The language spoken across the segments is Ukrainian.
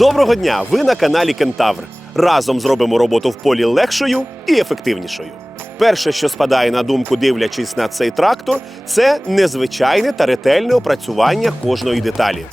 Доброго дня! Ви на каналі Кентавр. Разом зробимо роботу в полі легшою і ефективнішою. Перше, що спадає на думку, дивлячись на цей трактор, це незвичайне та ретельне опрацювання кожної деталі.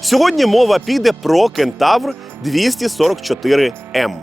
Сьогодні мова піде про Кентавр 244М.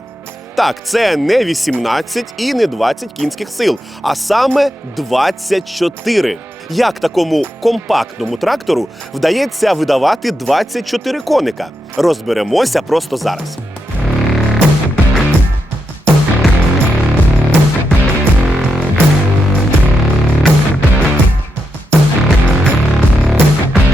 Так, це не 18 і не 20 кінських сил, а саме 24. Як такому компактному трактору вдається видавати 24 коника? Розберемося просто зараз.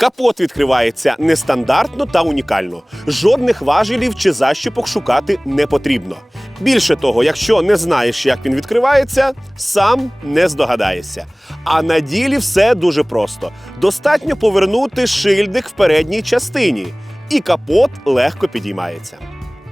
Капот відкривається нестандартно та унікально. Жодних важелів чи защіпок шукати не потрібно. Більше того, якщо не знаєш, як він відкривається, сам не здогадаєшся. А на ділі все дуже просто: достатньо повернути шильдик в передній частині, і капот легко підіймається.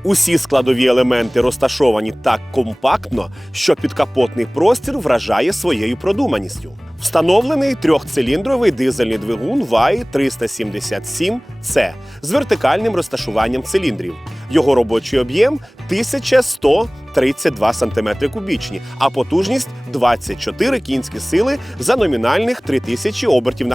Усі складові елементи розташовані так компактно, що підкапотний простір вражає своєю продуманістю. Встановлений трьохциліндровий дизельний двигун VAI 377C з вертикальним розташуванням циліндрів. Його робочий об'єм 1132 см кубічні, а потужність 24 кінські сили за номінальних 3000 обертів на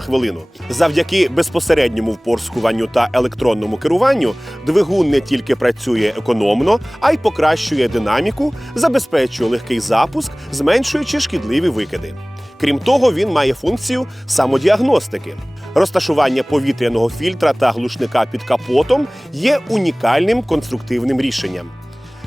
хвилину. Завдяки безпосередньому впорскуванню та електронному керуванню двигун не тільки працює економно, а й покращує динаміку, забезпечує легкий запуск, зменшуючи шкідливі викиди. Крім того, він має функцію самодіагностики. Розташування повітряного фільтра та глушника під капотом є унікальним конструктивним рішенням.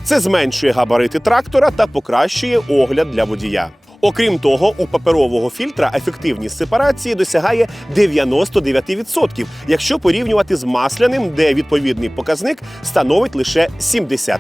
Це зменшує габарити трактора та покращує огляд для водія. Окрім того, у паперового фільтра ефективність сепарації досягає 99%, якщо порівнювати з масляним, де відповідний показник становить лише 70%.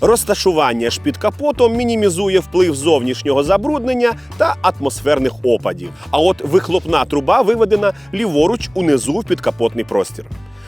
Розташування ж під капотом мінімізує вплив зовнішнього забруднення та атмосферних опадів. А от вихлопна труба виведена ліворуч унизу в підкапотний простір.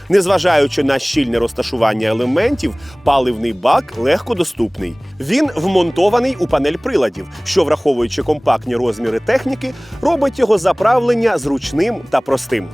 Незважаючи на щільне розташування елементів, паливний бак легко доступний. Він вмонтований у панель приладів, що, враховуючи компактні розміри техніки, робить його заправлення зручним та простим.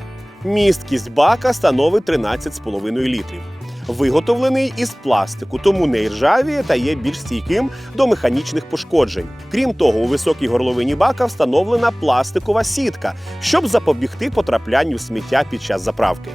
Місткість бака становить 13,5 літрів. Виготовлений із пластику, тому не іржавіє та є більш стійким до механічних пошкоджень. Крім того, у високій горловині бака встановлена пластикова сітка, щоб запобігти потраплянню сміття під час заправки.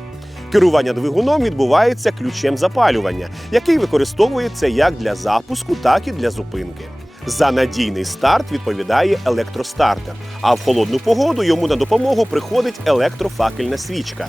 Керування двигуном відбувається ключем запалювання, який використовується як для запуску, так і для зупинки. За надійний старт відповідає електростартер, а в холодну погоду йому на допомогу приходить електрофакельна свічка.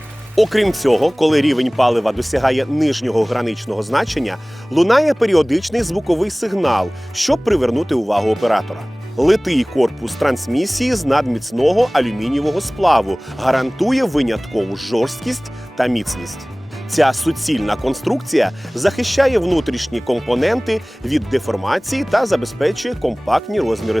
Окрім цього, коли рівень палива досягає нижнього граничного значення, лунає періодичний звуковий сигнал, щоб привернути увагу оператора. Литий корпус трансмісії з надміцного алюмінієвого сплаву гарантує виняткову жорсткість та міцність. Ця суцільна конструкція захищає внутрішні компоненти від деформації та забезпечує компактні розміри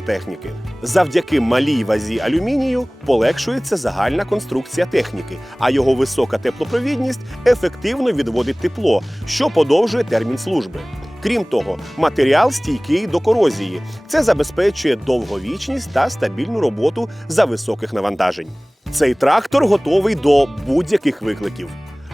техніки. Завдяки малій вазі алюмінію полегшується загальна конструкція техніки, а його висока теплопровідність ефективно відводить тепло, що подовжує термін служби. Крім того, матеріал стійкий до корозії. Це забезпечує довговічність та стабільну роботу за високих навантажень. Цей трактор готовий до будь-яких викликів.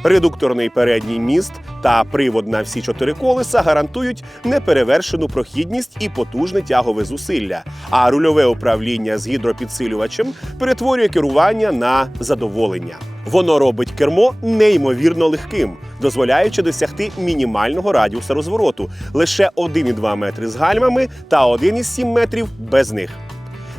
Редукторний передній міст та привод на всі чотири колеса гарантують неперевершену прохідність і потужне тягове зусилля. А рульове управління з гідропідсилювачем перетворює керування на задоволення. Воно робить кермо неймовірно легким, дозволяючи досягти мінімального радіуса розвороту лише 1,2 метри з гальмами та 1,7 метрів без них.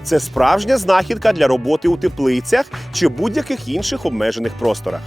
Це справжня знахідка для роботи у теплицях чи будь-яких інших обмежених просторах.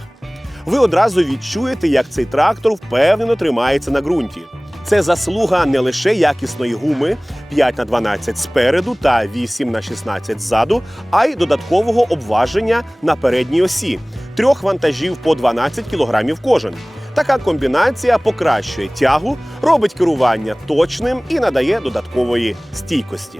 Ви одразу відчуєте, як цей трактор впевнено тримається на ґрунті. Це заслуга не лише якісної гуми 5 на 12 спереду та 8 на 16 ззаду, а й додаткового обваження на передній осі трьох вантажів по 12 кг кожен. Така комбінація покращує тягу, робить керування точним і надає додаткової стійкості.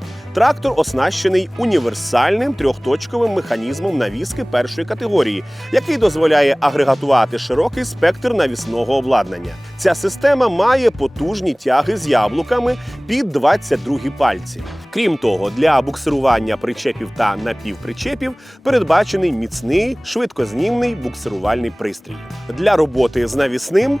Трактор оснащений універсальним трьохточковим механізмом навіски першої категорії, який дозволяє агрегатувати широкий спектр навісного обладнання. Ця система має потужні тяги з яблуками під 22 пальці. Крім того, для буксирування причепів та напівпричепів передбачений міцний швидкознімний буксирувальний пристрій. Для роботи з навісним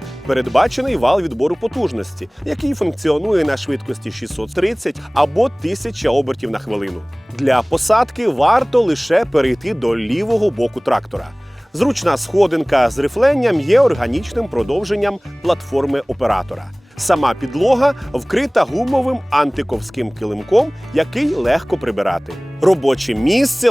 передбачений вал відбору потужності, який функціонує на швидкості 630 або 1000 обертів на хвилину. Для посадки варто лише перейти до лівого боку трактора. Зручна сходинка з рифленням є органічним продовженням платформи оператора. Сама підлога вкрита гумовим антиковським килимком, який легко прибирати. Робоче місце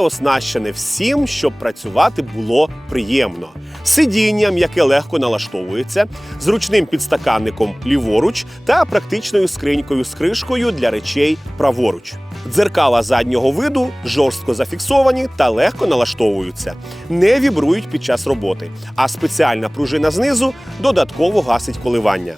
оснащене всім, щоб працювати було приємно. Сидінням, яке легко налаштовується, зручним підстаканником ліворуч та практичною скринькою з кришкою для речей праворуч. Дзеркала заднього виду жорстко зафіксовані та легко налаштовуються, не вібрують під час роботи, а спеціальна пружина знизу додатково гасить коливання.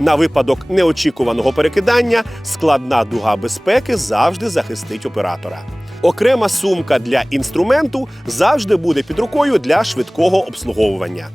На випадок неочікуваного перекидання складна дуга безпеки завжди захистить оператора. Окрема сумка для інструменту завжди буде під рукою для швидкого обслуговування.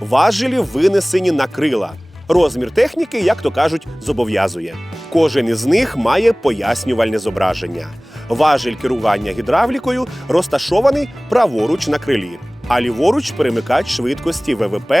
Важелі винесені на крила. Розмір техніки, як то кажуть, зобов'язує. Кожен із них має пояснювальне зображення. Важель керування гідравлікою розташований праворуч на крилі, а ліворуч перемикач швидкості ВВП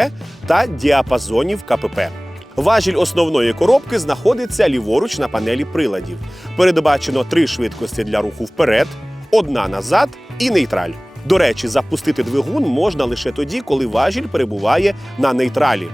та діапазонів КПП. Важіль основної коробки знаходиться ліворуч на панелі приладів. Передбачено три швидкості для руху вперед, одна назад і нейтраль. До речі, запустити двигун можна лише тоді, коли важіль перебуває на нейтралі.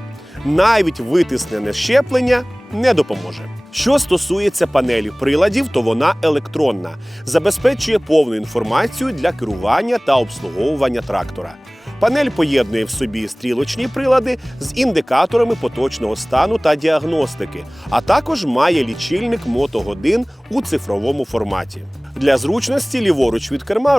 Навіть витиснене щеплення не допоможе. Що стосується панелі приладів, то вона електронна, забезпечує повну інформацію для керування та обслуговування трактора. Панель поєднує в собі стрілочні прилади з індикаторами поточного стану та діагностики, а також має лічильник мотогодин у цифровому форматі. Для зручності ліворуч від керма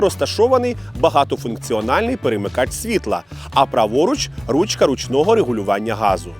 розташований багатофункціональний перемикач світла, а праворуч ручка ручного регулювання газу.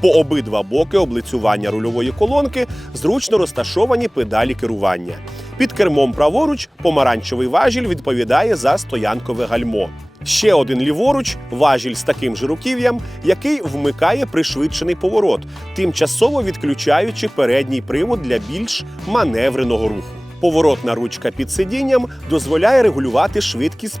По обидва боки облицювання рульової колонки зручно розташовані педалі керування. Під кермом праворуч помаранчевий важіль відповідає за стоянкове гальмо. Ще один ліворуч важіль з таким же руків'ям, який вмикає пришвидшений поворот, тимчасово відключаючи передній привод для більш маневреного руху. Поворотна ручка під сидінням дозволяє регулювати швидкість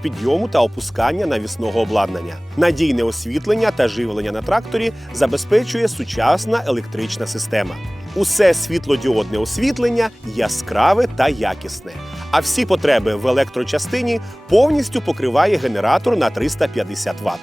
підйому та опускання навісного обладнання. Надійне освітлення та живлення на тракторі забезпечує сучасна електрична система. Усе світлодіодне освітлення яскраве та якісне. А всі потреби в електрочастині повністю покриває генератор на 350 Вт.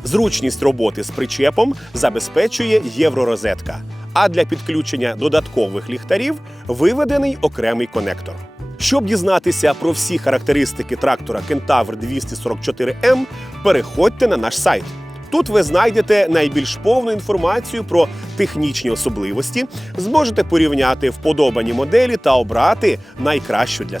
Зручність роботи з причепом забезпечує євророзетка, а для підключення додаткових ліхтарів виведений окремий конектор. Щоб дізнатися про всі характеристики трактора Кентавр 244М, переходьте на наш сайт. Тут ви знайдете найбільш повну інформацію про технічні особливості, зможете порівняти вподобані моделі та обрати найкращу для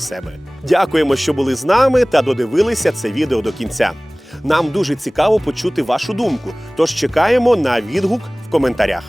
себе. Дякуємо, що були з нами та додивилися це відео до кінця. Нам дуже цікаво почути вашу думку, тож чекаємо на відгук в коментарях.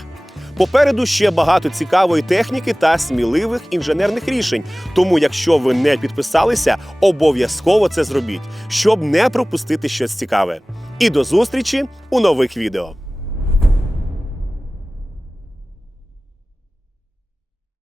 Попереду ще багато цікавої техніки та сміливих інженерних рішень. Тому, якщо ви не підписалися, обов'язково це зробіть, щоб не пропустити щось цікаве. І до зустрічі у нових відео.